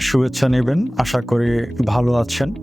শুভেচ্ছা নেবেন। আশা করি ভালো আছেন।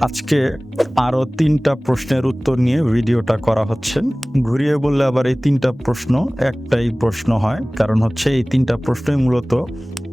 আজকে আরও তিনটা প্রশ্নের উত্তর নিয়ে ভিডিওটা করা হচ্ছে। ঘুরিয়ে বললে আবার এই তিনটা প্রশ্ন, একটাই প্রশ্ন হয়। কারণ হচ্ছে এই তিনটা প্রশ্নই মূলত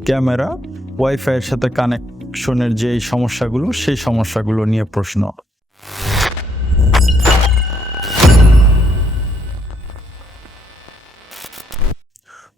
ক্যামেরা ওয়াইফাইয়ের সাথে কানেকশনের যে সমস্যাগুলো, সেই সমস্যাগুলো নিয়ে প্রশ্ন।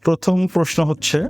প্রথম প্রশ্ন হচ্ছে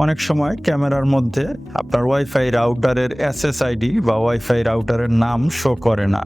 অনেক সময় ক্যামেরার মধ্যে আপনার ওয়াইফাই রাউটারের এসএসআইডি বা ওয়াইফাই রাউটারের নাম শো করে না।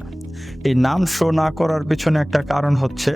এই নাম শো না করার পিছনে একটা কারণ হচ্ছে,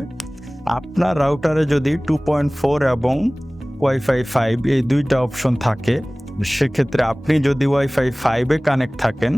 আপনার রাউটারে যদি টু পয়েন্ট ফোর এবং ওয়াইফাই ফাইভ এই দুইটা অপশন থাকে, সেক্ষেত্রে আপনি যদি ওয়াইফাই ফাইভে কানেক্ট থাকেন,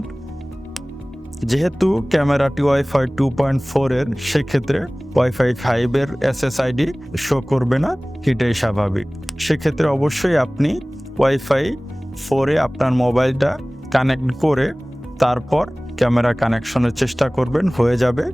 যেহেতু ক্যামেরাটি ওয়াইফাই টু পয়েন্ট ফোরের সেক্ষেত্রে ওয়াইফাই ফাইভের এসএসআইডি শো করবে না, এটাই স্বাভাবিক। সেক্ষেত্রে অবশ্যই আপনি ওয়াইফাই ফোরে আপনার মোবাইলটা কানেক্ট করে তারপর ক্যামেরা কানেকশনের চেষ্টা করবেন, হয়ে যাবে।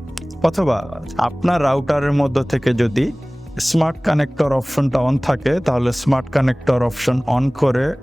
অথবা আপনার রাউটারের মধ্য থেকে যদি স্মার্ট কানেক্টর অপশনটা অন থাকে, তাহলে স্মার্ট কানেক্টর অপশন অন করে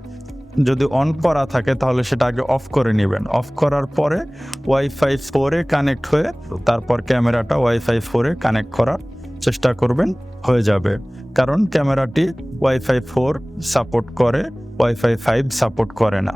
যদি অন করা থাকে, তাহলে সেটা আগে অফ করে নেবেন। অফ করার পরে ওয়াইফাই ফোরে কানেক্ট হয়ে তারপর ক্যামেরাটা ওয়াইফাই ফোরে কানেক্ট করার চেষ্টা করবেন, হয়ে যাবে। কারণ ক্যামেরাটি ওয়াইফাই ফোর সাপোর্ট করে ওয়াইফাই ফাইভ সাপোর্ট করে না।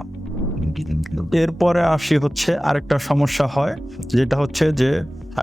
এরপরে আসি হচ্ছে আরেকটা সমস্যা হয়, যেটা হচ্ছে যে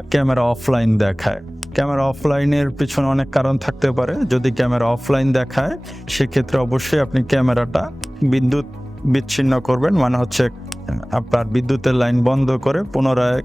ক্যামেরা অফলাইন দেখায়। ক্যামেরা অফলাইনের পিছনে অনেক কারণ থাকতে পারে। যদি ক্যামেরা অফলাইন দেখায়, সেক্ষেত্রে অবশ্যই আপনি ক্যামেরাটা বিদ্যুৎ বিচ্ছিন্ন করবেন মানে হচ্ছে আপনার বিদ্যুতের লাইন বন্ধ করে পুনরায়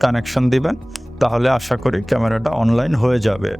কানেকশন দিবেন, তাহলে আশা করি ক্যামেরাটা অনলাইন হয়ে যাবে।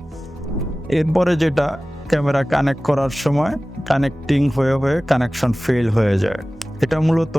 এরপরে যেটা, ক্যামেরা কানেক্ট করার সময় কানেক্টিং হয়ে হয়ে কানেকশন ফেল হয়ে যায়। এটা মূলত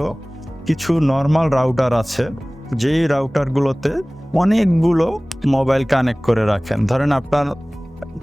কিছু নর্মাল রাউটার আছে, যেই রাউটারগুলোতে অনেকগুলো মোবাইল কানেক্ট করে রাখেন। ধরেন আপনার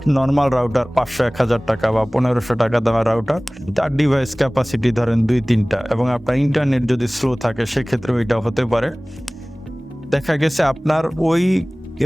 নর্মাল রাউটার পাঁচশো, এক হাজার টাকা বা পনেরোশো টাকা দামের রাউটার তার ডিভাইস ক্যাপাসিটি ধরেন দুই, তিনটা এবং আপনার ইন্টারনেট যদি স্লো থাকে সেক্ষেত্রে ওইটা হতে পারে। দেখা গেছে আপনার ওই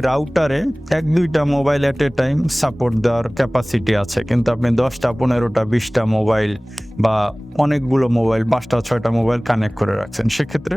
রাউটারে এক, দুইটা mobile at a time support দেওয়ার ক্যাপাসিটি আছে। কিন্তু আপনি দশটা, পনেরোটা, বিশটা মোবাইল বা অনেকগুলো মোবাইল পাঁচটা, ছয়টা মোবাইল কানেক্ট করে রাখছেন, সেক্ষেত্রে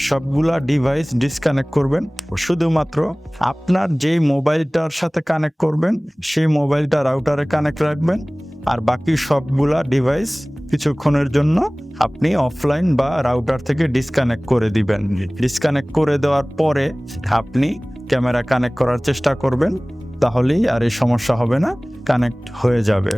সবগুলা ডিভাইস ডিসকানেক্ট করবেন। শুধুমাত্র আপনার যেই মোবাইলটার সাথে কানেক্ট করবেন, সেই মোবাইলটা রাউটারে কানেক্ট রাখবেন, আর বাকি সবগুলা ডিভাইস কিছুক্ষণের জন্য আপনি অফলাইন বা রাউটার থেকে ডিসকানেক্ট করে দিবেন। ডিসকানেক্ট করে দেওয়ার পরে আপনি ক্যামেরা কানেক্ট করার চেষ্টা করবেন, তাহলেই আর এই সমস্যা হবে না, কানেক্ট হয়ে যাবে।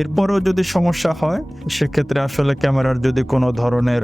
এরপরেও যদি সমস্যা হয়, সেক্ষেত্রে আসলে ক্যামেরার যদি কোনো ধরনের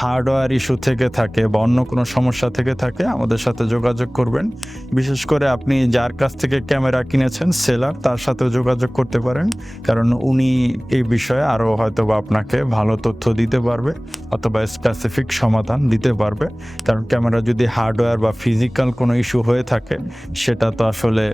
হার্ডওয়্যার ইস্যু থেকে থাকে বা অন্য কোনো সমস্যা থেকে থাকে, আমাদের সাথে যোগাযোগ করবেন। বিশেষ করে আপনি যার কাছ থেকে ক্যামেরা কিনেছেন, সেলার, তার সাথেও যোগাযোগ করতে পারেন। কারণ উনি এই বিষয়ে আরও হয়তো বা আপনাকে ভালো তথ্য দিতে পারবে অথবা স্পেসিফিক সমাধান দিতে পারবে। কারণ ক্যামেরা যদি হার্ডওয়্যার বা ফিজিক্যাল কোনো ইস্যু হয়ে থাকে, সেটা তো আসলে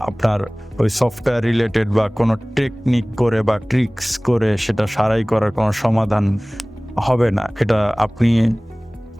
আপনার ওই সফটওয়্যার রিলেটেড বা কোনো টেকনিক করে বা ট্রিক্স করে সেটা সারাই করার কোনো সমাধান হবে না এটা আপনি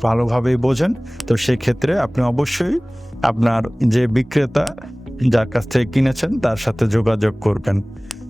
ভালোভাবেই বোঝেন। তো সেক্ষেত্রে আপনি অবশ্যই আপনার যে বিক্রেতা যার কাছ থেকে কিনেছেন, তার সাথে যোগাযোগ করবেন।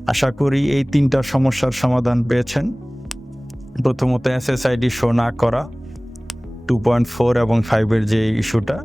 আশা করি এই তিনটা সমস্যার সমাধান পেয়েছেন। প্রথমত এসএসআইডি শো না করা টু পয়েন্ট ফোর এবং ফাইভের যে ইস্যুটা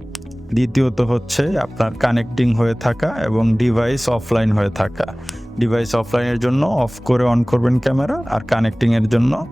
দ্বিতীয়ত হচ্ছে আপনার কানেক্টিং হয়ে থাকা এবং ডিভাইস অফলাইন হয়ে থাকা। ডিভাইস অফলাইনের জন্য অফ করে অন করবেন ক্যামেরা আর কানেক্টিংয়ের জন্য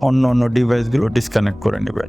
অন্য অন্য ডিভাইসগুলো ডিসকানেক্ট করে নেবেন।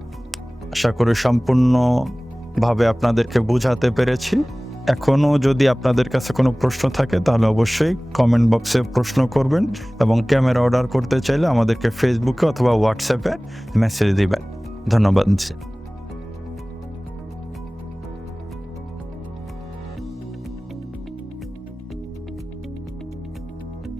আশা করি সম্পূর্ণভাবে আপনাদেরকে বোঝাতে পেরেছি। এখনও যদি আপনাদের কাছে কোনো প্রশ্ন থাকে, তাহলে অবশ্যই কমেন্ট বক্সে প্রশ্ন করবেন এবং ক্যামেরা অর্ডার করতে চাইলে আমাদেরকে ফেসবুকে অথবা হোয়াটসঅ্যাপে মেসেজ দিবেন। ধন্যবাদ।